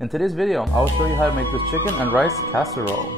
In today's video, I will show you how to make this chicken and rice casserole.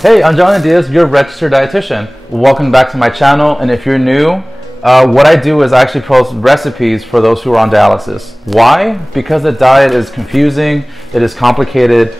Hey, I'm John Diaz, your registered dietitian. Welcome back to my channel, and if you're new, uh, what I do is I actually post recipes for those who are on dialysis. Why? Because the diet is confusing, it is complicated,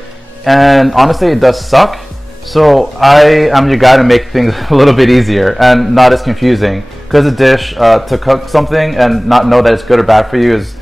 and honestly, it does suck. So I am your guy to make things a little bit easier and not as confusing. Because a dish uh, to cook something and not know that it's good or bad for you is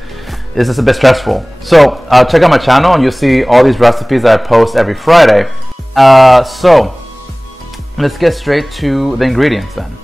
is just a bit stressful. So uh, check out my channel and you'll see all these recipes that I post every Friday. Uh, so let's get straight to the ingredients then.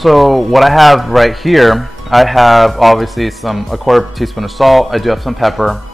So what I have right here, I have obviously some a quarter teaspoon of salt. I do have some pepper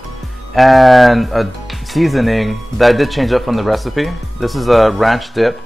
and a seasoning that I did change up from the recipe. This is a ranch dip.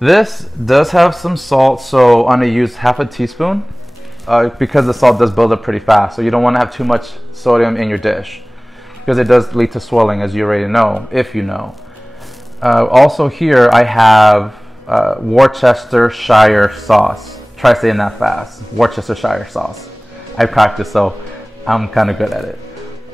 This does have some salt, so I'm gonna use half a teaspoon uh, because the salt does build up pretty fast. So you don't want to have too much sodium in your dish because it does lead to swelling, as you already know, if you know. Uh, also here I have uh, Worcestershire sauce. Try saying that fast. Worcestershire sauce. I practice, so I'm kind of good at it.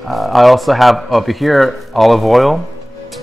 Uh, I also have over here olive oil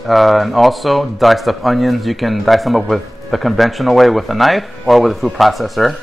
uh, and also diced up onions. You can dice them up with the conventional way with a knife or with a food processor.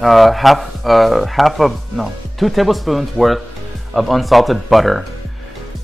Uh, half, uh, half of, no, two tablespoons worth of unsalted butter.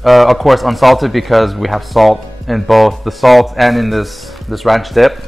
Uh, of course, unsalted because we have salt in both the salt and in this, this ranch dip.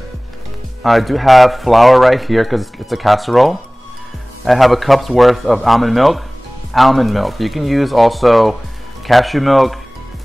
I do have flour right here because it's a casserole. I have a cup's worth of almond milk. Almond milk. You can use also cashew milk.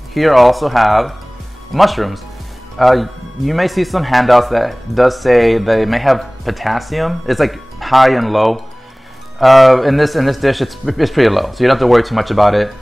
Here I also have mushrooms. Uh, you may see some handouts that does say they may have potassium. It's like high and low. Uh, in this in this dish, it's it's pretty low, so you don't have to worry too much about it.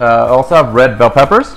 Uh, I also have red bell peppers,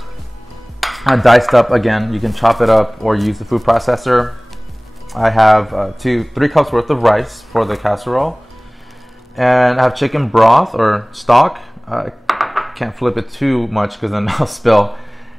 diced up. Again, you can chop it up or use the food processor. I have uh, two, three cups worth of rice for the casserole. And I have chicken broth or stock. I can't flip it too much because then I'll spill.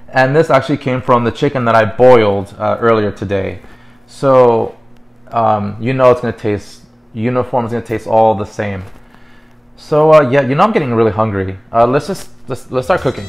And this actually came from the chicken that I boiled uh, earlier today. So um, you know it's gonna taste uniform. It's gonna taste all the same. So uh, yeah, you know I'm getting really hungry. Uh, let's just let's, let's start cooking.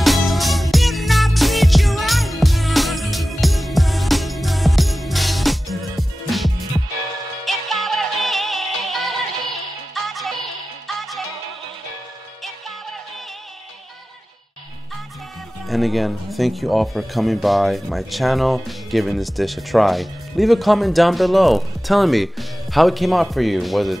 And again, thank you all for coming by my channel, giving this dish a try. Leave a comment down below telling me how it came out for you. Was it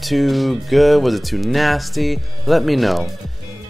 too good? Was it too nasty? Let me know.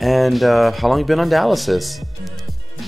And uh, how long you been on dialysis?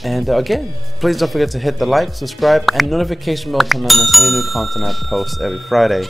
And uh, again, please don't forget to hit the like, subscribe, and notification bell to not miss any new content I post every Friday.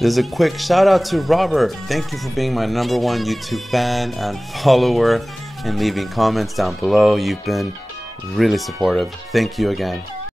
There's a quick shout out to Robert. Thank you for being my number one YouTube fan and follower and leaving comments down below. You've been really supportive. Thank you again.